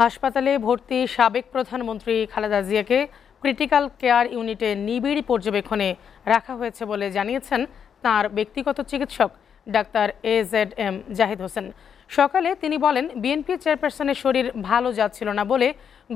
হাসপাতালে ভর্তি সাবেক প্রধানমন্ত্রী খালেদা জিয়াকে ক্রিটিক্যাল কেয়ার ইউনিটে নিবিড় পর্যবেক্ষণে রাখা হয়েছে বলে জানিয়েছেন তার ব্যক্তিগত চিকিৎসক doctor A Z M Zahid Hossain. সকালে তিনি বলেন, বিএনপি চেয়ারপারসনের শরীর ভালো যাচ্ছিল না বলে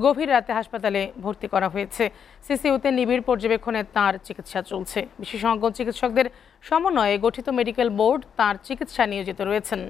গভীর রাতে হাসপাতালে ভর্তি করা হয়েছে। সিসিউতে নিবিড় পর্যবেক্ষণে তার চিকিৎসা চলছে। বিশেষজ্ঞ চিকিৎসকদের সমন্বয়ে গঠিত মেডিকেল বোর্ড তার চিকিৎসা নিয়োজিত রয়েছেন।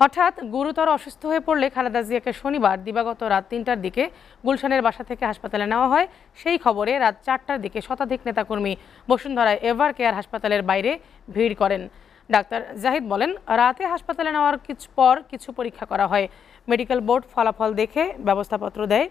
হঠাৎ গুরুতর অসুস্থ হয়ে পড়লে খালেদা জিয়াকে শনিবার দিবাগত রাত তিনটার দিকে গুলশানের বাসা থেকে হাসপাতালে নেওয়া হয়। সেই খবরে রাত চারটার দিকে শতাধিক নেতাকর্মী বসুন্ধরায় এভার কেয়ার হাসপাতালের বাইরে ভিড় করেন। ডাক্তার জাহিদ বলেন, রাতে হাসপাতালে নেওয়ার কিছু পর কিছু পরীক্ষা করা হয়। মেডিকেল বোর্ড ফলাফল দেখে ব্যবস্থাপত্র দেয়,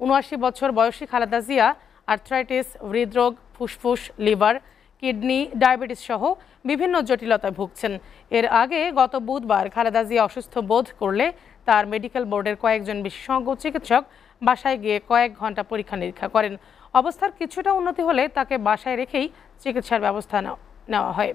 উনআশি বছর বয়সী খালেদা জিয়া আর্থ্রাইটিস, হৃদরোগ, ফুসফুস, লিভার কিডনি, ডায়াবেটিস সহ বিভিন্ন জটিলতায় ভুগছেন। এর আগে গত বুধবার খালেদা জিয়া অসুস্থ বোধ করলে তার মেডিকেল বোর্ডের কয়েকজন বিশেষজ্ঞ চিকিৎসক বাসায় গিয়ে কয়েক ঘণ্টা পরীক্ষা নিরীক্ষা করেন। অবস্থার কিছুটা উন্নতি হলে তাকে বাসায় রেখেই চিকিৎসার ব্যবস্থা নেওয়া- হয়।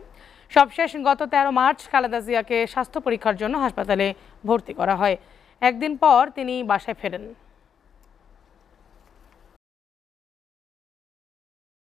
সবশেষ গত তেরো মার্চ খালেদা জিয়াকে স্বাস্থ্য পরীক্ষার জন্য হাসপাতালে ভর্তি করা হয়। একদিন পর তিনি বাসায় ফেরেন।